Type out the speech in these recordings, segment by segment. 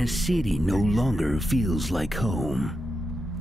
a city no longer feels like home,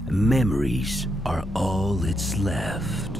memories are all it's left.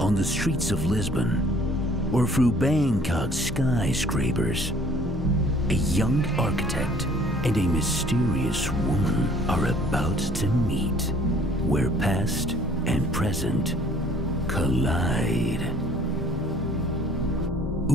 On the streets of Lisbon, or through Bangkok's skyscrapers, a young architect and a mysterious woman are about to meet, where past and present collide.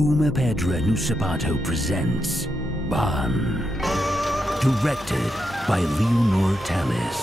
Uma Pedra no Sapato presents BAAN, directed by Leonor Teles.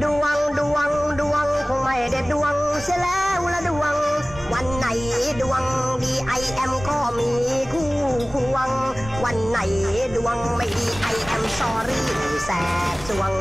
Duang, duang, duang, kung may de duang, sila ula duang. One night duang, di I am ko mi ku kuang. One night duang, may di I สอรี่แสบสวง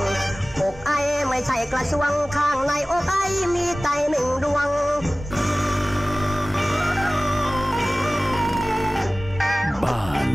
อกไอไม่ใช่กระสวงข้างในอกไอมีไกหนึ่งดวง บ้าน